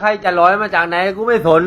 ใครจะร้อยมาจากไหนกูไม่สน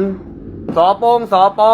สอโปงสอปอ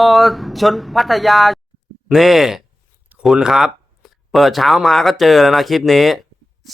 ชนพัทยา นี่ คุณครับ เปิดเช้ามาก็เจอแล้วนะคลิปนี้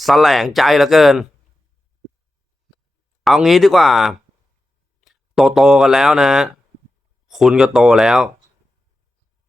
แสลงใจเหลือเกิน เอางี้ดีกว่า โตโตๆกันแล้วนะ คุณก็โตแล้ว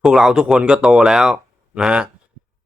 พวกเราทุกคนก็โตแล้วนะ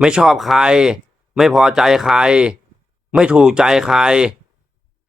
ไม่ชอบใคร ไม่พอใจใคร ไม่ถูกใจใคร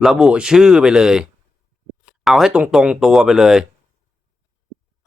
ระบุชื่อไปเลย เอาให้ตรงตรงๆตัวไปเลย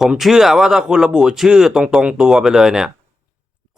ผมเชื่อว่าถ้าคุณระบุชื่อตรงตรงๆตัวไปเลยเนี่ย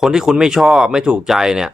คนที่คุณไม่ชอบไม่ถูกใจเนี่ย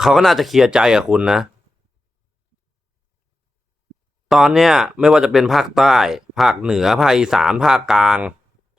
เขาก็น่าจะเคลียร์ใจกับคุณนะ ตอนเนี้ยไม่ว่าจะเป็นภาคใต้ ภาคเหนือภาคอีสานภาคกลาง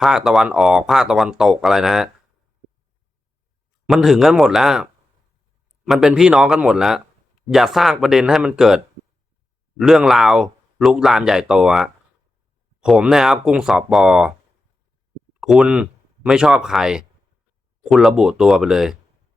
ภาคตะวันออก ภาคตะวันตกอะไรนะฮะมันถึงกันหมดแล้ว มันเป็นพี่น้องกันหมดแล้ว อย่าสร้างประเด็นให้มันเกิดเรื่องราว ลุกลามใหญ่โตอะผมเนะครับกุ้งสอบปอคุณไม่ชอบใคร คุณระบุตัวไปเลย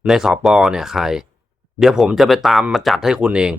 ในสอบปอเนี่ยใคร เดี๋ยวผมจะไปตามมาจัดให้คุณเอง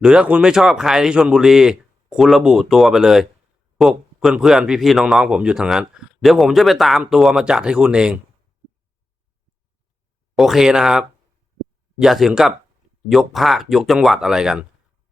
หรือถ้าคุณไม่ชอบใครที่ชนบุรี คุณระบุตัวไปเลย พวกเพื่อนๆพี่ๆน้องๆผมอยู่ทางนั้น เดี๋ยวผมจะไปตามตัวมาจัดให้คุณเอง โอเคนะครับ อย่าถึงกับยกภาคยกจังหวัดอะไรกัน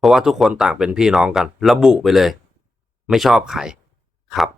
ราะว่าทุกคนต่างเป็นพี่น้องกัน ระบุไปเลย ไม่ชอบใครครับ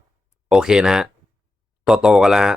โอเคนะฮะโตๆกันแล้วฮะ